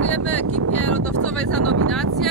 Dziękujemy ekipie lodowcowej za nominację.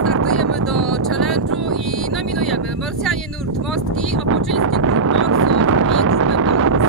Startujemy do challenge'u i nominujemy Morsjanie Nurt Mostki, Opoczyński Klub Morsów i Grupę Balans.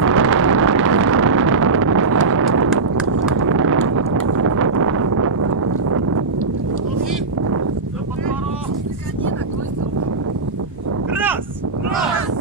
Raz, raz,